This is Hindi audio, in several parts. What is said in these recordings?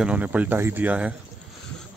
इन्होंने पलटा ही दिया है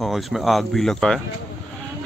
और इसमें आग भी लगा है।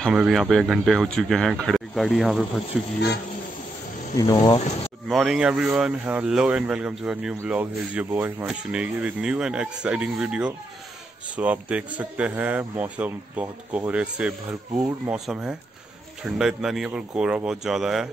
हमें भी यहाँ पे एक घंटे हो चुके हैं, खड़े। गाड़ी यहाँ पे फंस चुकी है, Innova. Good morning everyone hello and a new blog is your boy Himanshu Negi with new and exciting video so आप देख सकते हैं, मौसम बहुत कोहरे से भरपूर मौसम है। ठंडा इतना नहीं है, पर कोहरा बहुत ज़्यादा है।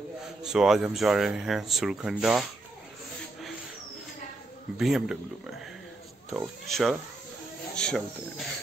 सो आज हम जा रहे हैं सुरखंडा। बी में। तो चल चलते हैं।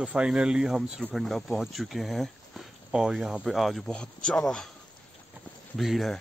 सो फाइनली हम सुरखंडा पहुँच चुके हैं और यहाँ पे आज बहुत ज़्यादा भीड़ है।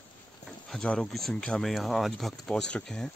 हज़ारों की संख्या में यहाँ आज भक्त पहुँच रखे हैं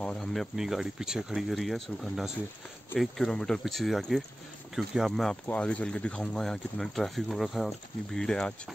और हमने अपनी गाड़ी पीछे खड़ी करी है सुरखंडा से एक किलोमीटर पीछे जाके, क्योंकि अब मैं आपको आगे चल के दिखाऊँगा यहाँ कितना ट्रैफ़िक हो रखा है और कितनी भीड़ है आज।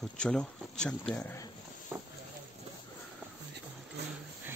तो चलो, चलते हैं।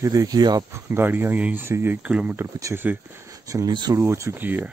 ये देखिए आप, गाड़ियाँ यहीं से एक किलोमीटर पीछे से चलनी शुरू हो चुकी है।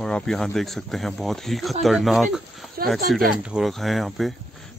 और आप यहाँ देख सकते हैं, बहुत ही खतरनाक एक्सीडेंट हो रखा है यहाँ पे।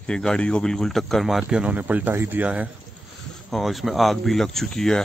ये गाड़ी को बिल्कुल टक्कर मार के उन्होंने पलटा ही दिया है और इसमें आग भी लग चुकी है।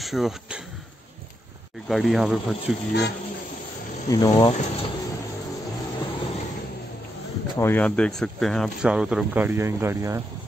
शोट। एक गाड़ी यहाँ पे फंस चुकी है इनोवा और यहाँ देख सकते हैं आप, चारों तरफ़ गाड़ियाँ ही, गाड़ियाँ हैं।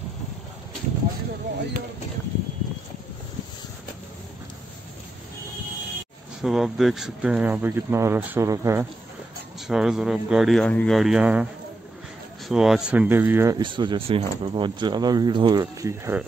सब आप देख सकते हैं यहाँ पे कितना रश हो रखा है। चारों तरफ़ गाड़ियाँ ही गाड़ियाँ हैं। सो आज संडे भी है, इस वजह से यहाँ पे बहुत ज़्यादा भीड़ हो रखी है।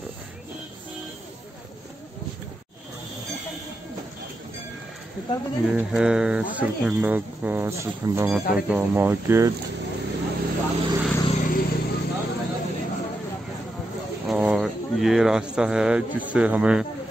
ये है सुरखंडा का, सुरखंडा माता का मार्केट और ये रास्ता है जिससे हमें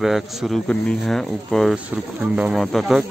ट्रैक शुरू करनी है ऊपर सुरखंडा माता तक।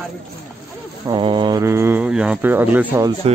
और यहाँ पे अगले साल से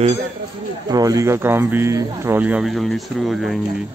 ट्रॉली का काम भी, ट्रॉलियाँ भी चलनी शुरू हो जाएँगी।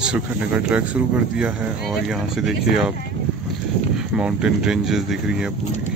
सुरखंडा का ट्रैक शुरू कर दिया है और यहाँ से देखिए आप माउंटेन रेंजेस दिख रही है पूरी।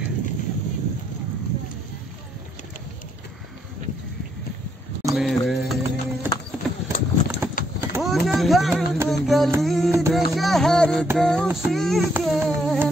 उसी के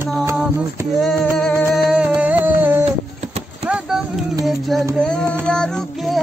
नाम के कदम ये चले या रुके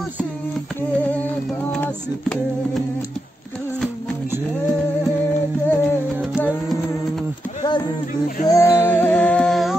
उसी के वास्ते मुझे दे दर्द दे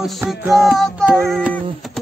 उसका पर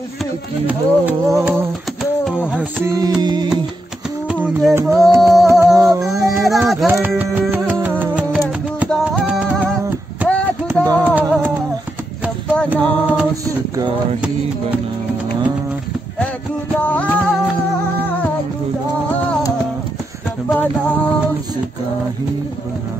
उसकी हो तो हँसी वो मेरा घर। उसका ही बना। खुदा खुदा बना उसका ही बना।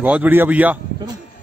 बहुत बढ़िया भैया।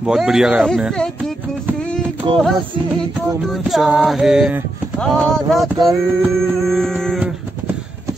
बहुत बढ़िया गाया आपने। खुशी को को हँसी को को चाहे चाहे आधा कर।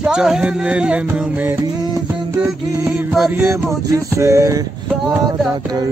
चाहे ले ले मेरी ज़िंदगी। ये मुझसे वादा कर।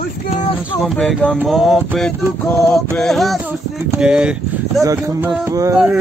उसके पे गमों पे दुखों पे उसके जख्म पर।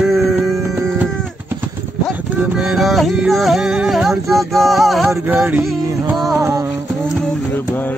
हक मेरा ही रहे हर जगह हर घड़ी हाँ उम्र भर।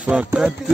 फकत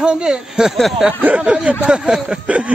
होंगे।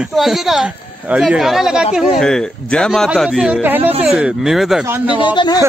तो आइएगा। आइएगा। लगाते हुए। जय माता दी से निवेदन। निवेदन है।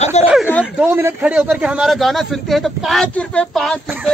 अगर आप दो मिनट खड़े होकर के हमारा गाना सुनते हैं तो पाँच रूपए पाँच रुपए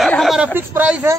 ये हमारा फिक्स प्राइस है।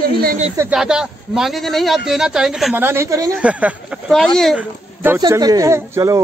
यही लेंगे इससे ज़्यादा मांगेंगे नहीं। आप देना चाहेंगे तो मना नहीं करेंगे। तो आइए तो चलिए चलो।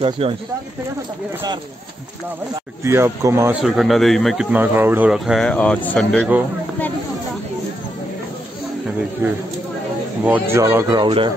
है आपको माँ सुरकंडा देवी में कितना क्राउड हो रखा है आज संडे को। देखिए, बहुत ज़्यादा क्राउड है।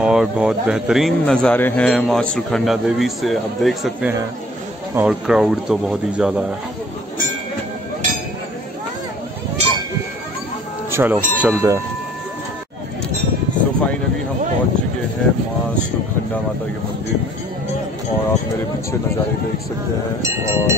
और बहुत बेहतरीन नज़ारे हैं माँ सुरखंडा देवी से, आप देख सकते हैं। और क्राउड तो बहुत ही ज़्यादा है। चलो, चलते हैं। तो फाइनली हम पहुँच चुके हैं माँ सुखंडा माता के मंदिर में और आप मेरे पीछे नज़ारे देख सकते हैं और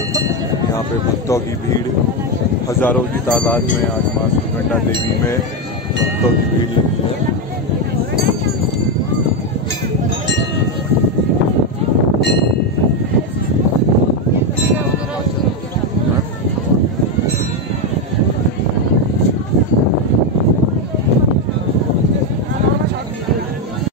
यहाँ पे भक्तों की भीड़, हज़ारों की तादाद में आज माँ सुखंडा देवी में भक्तों की भीड़ लगी है।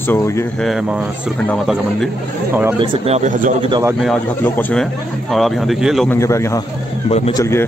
सो so, ये है माँ सुरखंडा माता का मंदिर। और आप देख सकते हैं यहाँ पे हज़ारों की तादाद में आज भक्त लोग पहुँचे हुए हैं। और आप यहाँ देखिए लोग नंगे पैर यहाँ बर्फ़ में चल के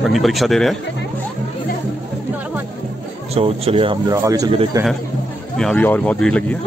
अपनी परीक्षा दे रहे हैं। सो so, चलिए हम जरा आगे चल के देखते हैं। यहाँ भी और बहुत भीड़ लगी है।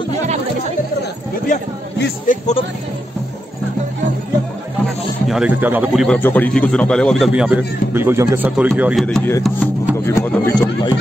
यहाँ देख सकते हैं यहाँ पे पूरी बर्फ़ जो पड़ी थी कुछ दिनों पहले वो अभी तक भी यहाँ पे बिल्कुल जम के सख्त हो रही है। और ये देखिए तो बहुत लंबी चौड़ी लाइन।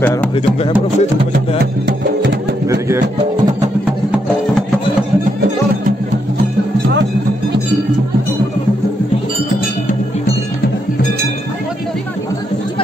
पैर जम गए हैं बर्फ़ से में हैं। देखिए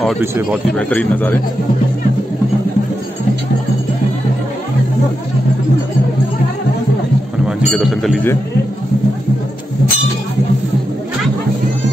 और पीछे बहुत ही बेहतरीन नज़ारे। हनुमान जी के दर्शन कर लीजिए।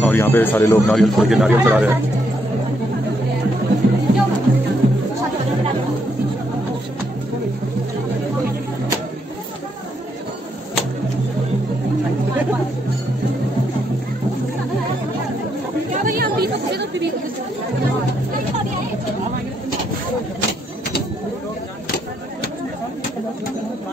और यहाँ पे सारे लोग नारियल फोड़ के नारियल चढ़ा रहे हैं।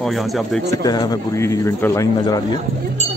और यहाँ से आप देख सकते हैं हमें पूरी विंटर लाइन नज़र आ रही है।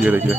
ये देखिए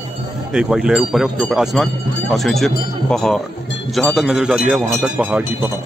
एक वाइट लेयर ऊपर है उसके ऊपर आसमान और उसके नीचे पहाड़। जहाँ तक नज़र जा रही है वहाँ तक पहाड़ ही पहाड़।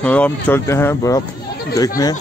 तो हम चलते हैं बर्फ़ देखने।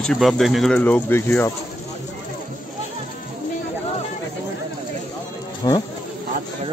सी बर्फ़ देखने के लिए लोग देखिए आप।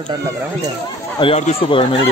डर लग रहा है मुझे। अरे यार तू इसको पकड़ मेरे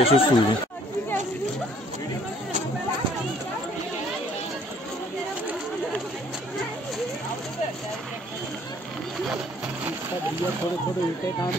थोड़े थोड़े उल्टे काम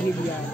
ही दिया है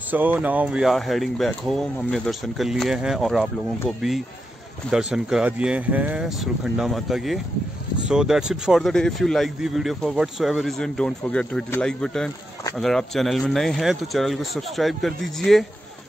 so now we are heading back home हमने दर्शन कर लिए हैं और आप लोगों को भी दर्शन करा दिए हैं। सुरखंडा माता के so that's it for the day if you like the video for what so ever reason don't forget to hit like button अगर आप चैनल में नए हैं तो चैनल को सब्सक्राइब कर दीजिए।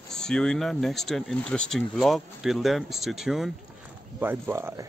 See you in next and interesting blog till then stay tune bye bye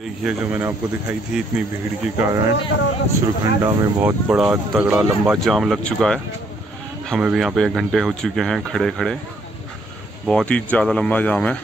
देखिए, जो मैंने आपको दिखाई थी इतनी भीड़ के कारण, सुरखंडा में बहुत बड़ा, तगड़ा, लंबा जाम लग चुका है। हमें भी यहाँ पे एक घंटे हो चुके हैं खड़े खड़े बहुत ही ज़्यादा लंबा जाम है।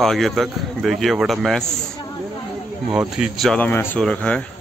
आगे तक। देखिए बड़ा मैस बहुत ही ज़्यादा मैस हो रखा है।